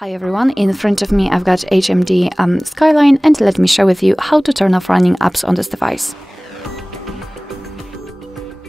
Hi everyone, in front of me I've got HMD um, Skyline and let me share with you how to turn off running apps on this device.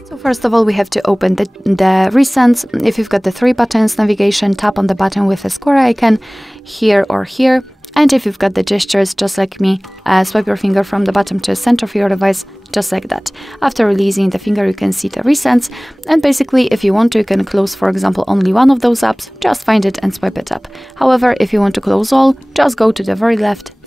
So first of all we have to open the, the recents. If you've got the three buttons navigation, tap on the button with a square icon here or here and if you've got the gestures, just like me, uh, swipe your finger from the bottom to the center of your device, just like that. After releasing the finger, you can see the recents. And basically, if you want to, you can close, for example, only one of those apps, just find it and swipe it up. However, if you want to close all, just go to the very left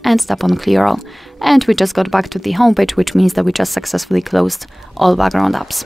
and tap on clear all. And we just got back to the homepage, which means that we just successfully closed all background apps.